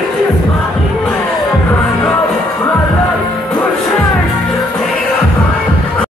I know